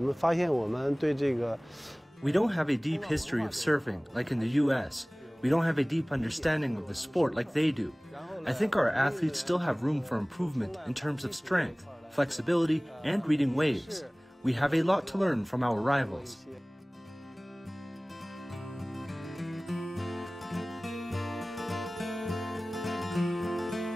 们发现我们对这个 We don't have a deep history of surfing like in the US. We don't have a deep understanding of the sport like they do. I think our athletes still have room for improvement in terms of strength, flexibility, and reading waves. We have a lot to learn from our rivals.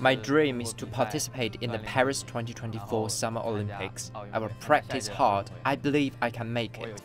My dream is to participate in the Paris 2024 Summer Olympics. I will practice hard. I believe I can make it.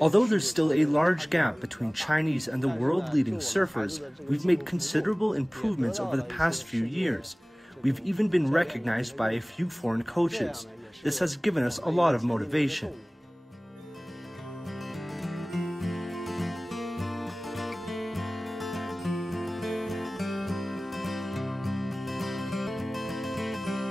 Although there's still a large gap between Chinese and the world leading surfers, we've made considerable improvements over the past few years. We've even been recognized by a few foreign coaches. This has given us a lot of motivation.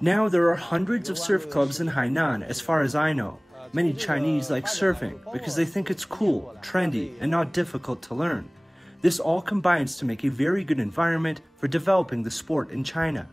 Now there are hundreds of surf clubs in Hainan, as far as I know. Many Chinese like surfing because they think it's cool, trendy, and not difficult to learn. This all combines to make a very good environment for developing the sport in China.